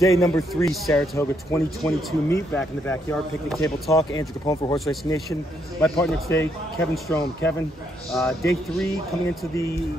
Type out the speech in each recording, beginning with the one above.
Day number three, Saratoga 2022 meet back in the backyard. Picnic table talk. Andrew Capone for Horse Racing Nation. My partner today, Kevan Strom. Kevan, uh, day three coming into the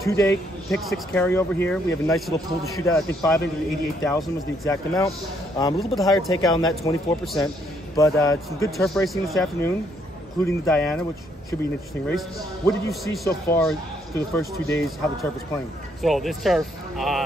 two-day pick six carryover here. We have a nice little pool to shoot at. I think 588,000 was the exact amount. Um, a little bit higher takeout on that, 24%. But uh, some good turf racing this afternoon, including the Diana, which should be an interesting race. What did you see so far through the first two days? How the turf is playing? So this turf. Uh,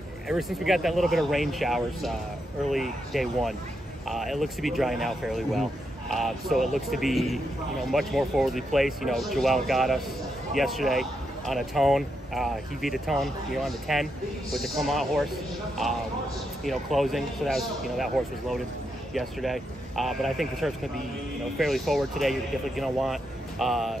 ever since we got that little bit of rain showers uh, early day one, uh, it looks to be drying out fairly well. Uh, so it looks to be, you know, much more forwardly placed. You know, Joel got us yesterday on a tone. Uh, he beat a tone, you know, on the 10 with the Clement horse, um, you know, closing. So that was, you know, that horse was loaded yesterday. Uh, but I think the turf's going to be, you know, fairly forward today. You're definitely going to want uh,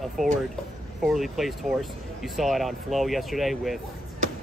a forward, forwardly placed horse. You saw it on flow yesterday with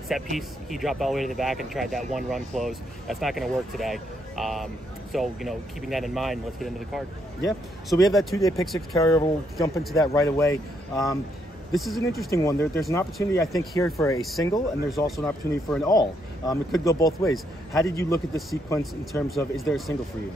set piece. He dropped all the way to the back and tried that one run close. That's not going to work today. Um, so, you know, keeping that in mind, let's get into the card. Yeah. So we have that two-day pick six carryover. We'll jump into that right away. Um, this is an interesting one. There, there's an opportunity, I think, here for a single, and there's also an opportunity for an all. Um, it could go both ways. How did you look at the sequence in terms of is there a single for you?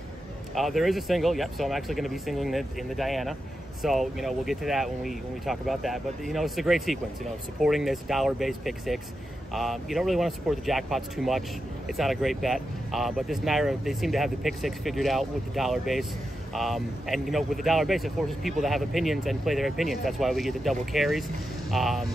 Uh, there is a single, yep. So I'm actually going to be singling it in the Diana. So you know we'll get to that when we when we talk about that. But you know it's a great sequence. You know supporting this dollar-based pick six. Um, you don't really want to support the jackpots too much. It's not a great bet. Uh, but this NYRA, they seem to have the pick six figured out with the dollar base. Um, and you know, with the dollar base, it forces people to have opinions and play their opinions. That's why we get the double carries. Um,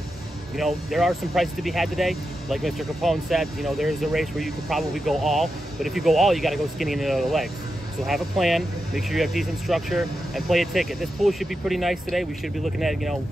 you know, there are some prices to be had today. Like Mr. Capone said, you know, there is a race where you could probably go all, but if you go all, you got to go skinny in the other legs. So have a plan, make sure you have decent structure, and play a ticket. This pool should be pretty nice today. We should be looking at, you know,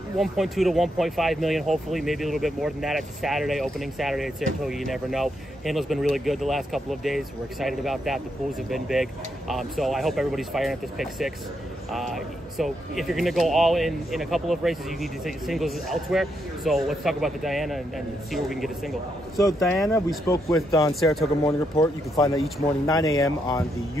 1.2 to 1.5 million, hopefully, maybe a little bit more than that. It's a Saturday, opening Saturday at Saratoga. You never know. Handle's been really good the last couple of days. We're excited about that. The pools have been big. Um, so I hope everybody's firing at this pick six. Uh, so if you're going to go all in in a couple of races, you need to take singles elsewhere. So let's talk about the Diana and, and see where we can get a single. So Diana, we spoke with on Saratoga Morning Report. You can find that each morning 9 a.m. on the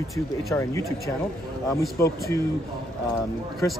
YouTube HRN YouTube channel. Um, we spoke to um, Chris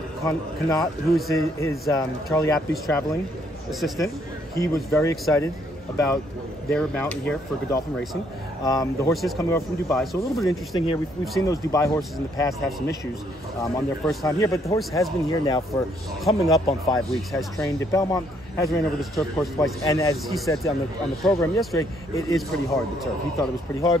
Connaught, who's his, his um, Charlie Appleby's traveling assistant. He was very excited about their mountain here for Godolphin Racing. Um, the horse is coming over from Dubai, so a little bit interesting here. We've, we've seen those Dubai horses in the past have some issues um, on their first time here, but the horse has been here now for coming up on five weeks, has trained at Belmont, has ran over this turf course twice, and as he said on the, on the program yesterday, it is pretty hard, the turf. He thought it was pretty hard,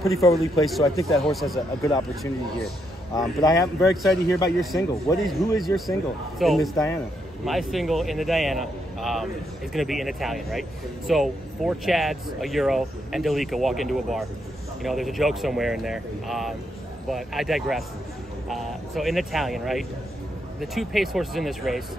pretty forwardly placed, so I think that horse has a, a good opportunity here. Um, but I am very excited to hear about your single. What is who is your single so, in this Diana? My single in the Diana um, is going to be in Italian, right? So four Chads, a Euro, and Dalika walk into a bar. You know, there's a joke somewhere in there, um, but I digress. Uh, so in Italian, right? The two pace horses in this race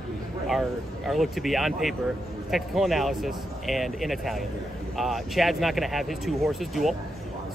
are are looked to be on paper, technical analysis, and in Italian. Uh, Chad's not going to have his two horses dual.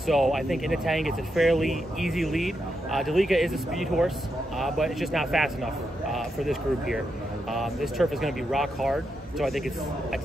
So I think in Italian gets a fairly easy lead. Uh, Dalika is a speed horse, uh, but it's just not fast enough uh, for this group here. Um, this turf is going to be rock hard, so I think it's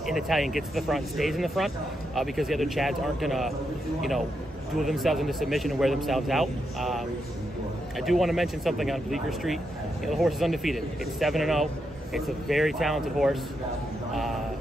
in Italian gets to the front stays in the front uh, because the other Chads aren't going to, you know, duel themselves into submission and wear themselves out. Um, I do want to mention something on Bleecker Street. You know, the horse is undefeated. It's seven and zero. Oh. It's a very talented horse. Uh,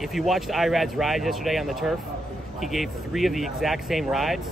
if you watched Irad's ride yesterday on the turf, he gave three of the exact same rides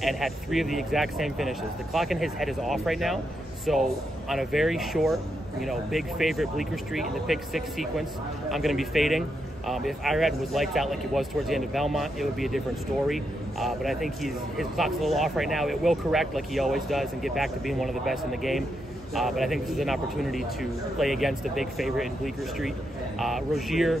and had three of the exact same finishes. The clock in his head is off right now, so on a very short, you know, big favorite Bleecker Street in the pick six sequence, I'm going to be fading. Um, if Irad was lights out like he was towards the end of Belmont, it would be a different story. Uh, but I think he's his clock's a little off right now. It will correct like he always does and get back to being one of the best in the game. Uh, but I think this is an opportunity to play against a big favorite in Bleecker Street. Uh, Rougir,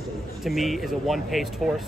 to me, is a one-paced horse.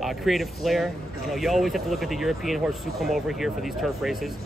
Uh, creative flair. You know, you always have to look at the European horses who come over here for these turf races.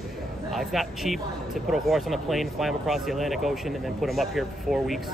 Uh, it's not cheap to put a horse on a plane, fly him across the Atlantic Ocean, and then put him up here for four weeks.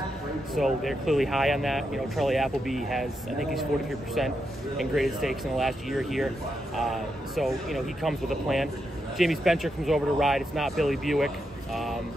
So they're clearly high on that. You know, Charlie Appleby has, I think he's 43% in graded stakes in the last year here. Uh, so, you know, he comes with a plan. Jamie Spencer comes over to ride. It's not Billy Buick, um,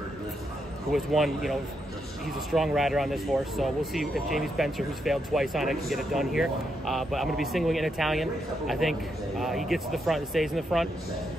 who has won, you know, he's a strong rider on this horse, so we'll see if Jamie Spencer, who's failed twice on it, can get it done here. Uh, but I'm going to be singling in Italian. I think uh, he gets to the front and stays in the front,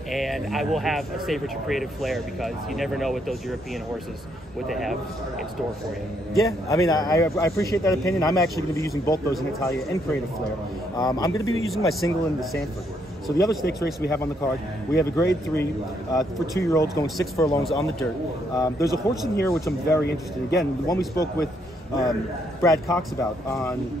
and I will have a safer to creative flair because you never know with those European horses what they have in store for you. Yeah, I mean, I, I appreciate that opinion. I'm actually going to be using both those in Italian and creative flair. Um, I'm going to be using my single in the Sanford. So the other stakes race we have on the card, we have a grade three uh, for two-year-olds going six furlongs on the dirt. Um, there's a horse in here which I'm very interested in. Again, the one we spoke with um, Brad Cox about on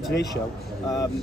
today's show. Um,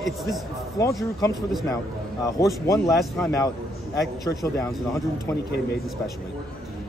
it's this Flandreau comes for this mount. Uh, horse won last time out at Churchill Downs in 120k maiden specially.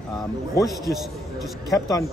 Um, horse just just kept on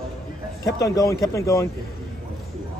kept on going, kept on going.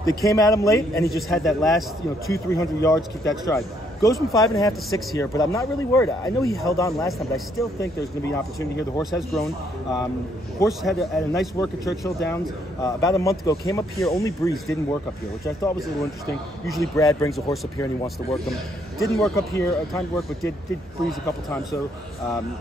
They came at him late, and he just had that last you know two three hundred yards, kick that stride. Goes from five and a half to six here, but I'm not really worried. I know he held on last time, but I still think there's going to be an opportunity here. The horse has grown. Um, horse had a, had a, nice work at Churchill Downs uh, about a month ago. Came up here, only Breeze didn't work up here, which I thought was a little interesting. Usually Brad brings a horse up here and he wants to work them. Didn't work up here, a time to work, but did did Breeze a couple times. So um,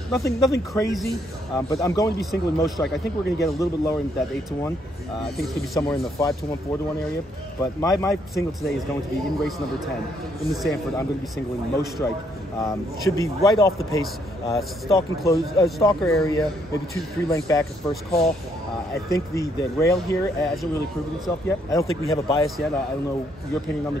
nothing nothing crazy, um, but I'm going to be singling Mo Strike. I think we're going to get a little bit lower in that eight to one. Uh, I think it's going to be somewhere in the five to one, four to one area. But my, my single today is going to be in race number ten in the Sanford. I'm going to be singling Mo Strike. Um, should be right off the pace, uh, stalking close, uh, stalker area, maybe two to three length back at first call. Uh, I think the, the rail here hasn't really proven itself yet. I don't think we have a bias yet. I, I, don't know your opinion on the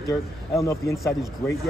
dirt. I don't know if the inside is great yet.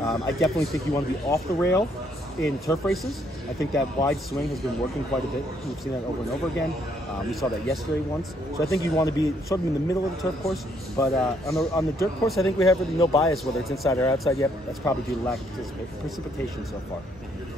Um, I definitely think you want to be off the rail in turf races. I think that wide swing has been working quite a bit. We've seen that over and over again. Um, we saw that yesterday once. So I think you want to be sort of in the middle of the turf course. But uh, on, the, on the dirt course, I think we have really no bias, whether it's inside or outside yet. That's probably due to lack of precipitation so far.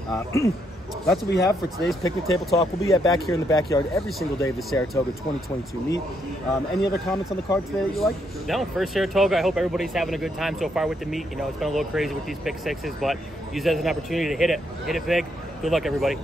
Uh, that's what we have for today's picnic table talk. We'll be back here in the backyard every single day of the Saratoga 2022 meet. Um, any other comments on the card today that you like? No, first Saratoga. I hope everybody's having a good time so far with the meet. You know, it's been a little crazy with these pick sixes, but use it as an opportunity to hit it, hit it big. Good luck, everybody.